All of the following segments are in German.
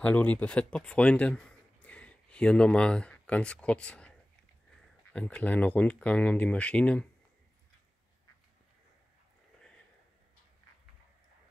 Hallo liebe Fettbob-Freunde, hier nochmal ganz kurz ein kleiner Rundgang um die Maschine.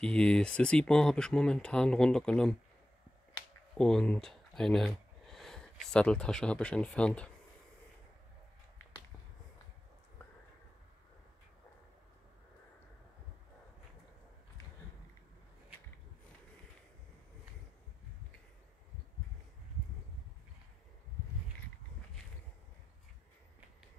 Die Sissy Bar habe ich momentan runtergenommen und eine Satteltasche habe ich entfernt.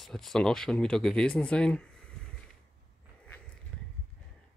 Das soll es dann auch schon wieder gewesen sein.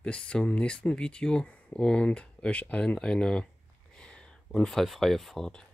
Bis zum nächsten Video und euch allen eine unfallfreie Fahrt.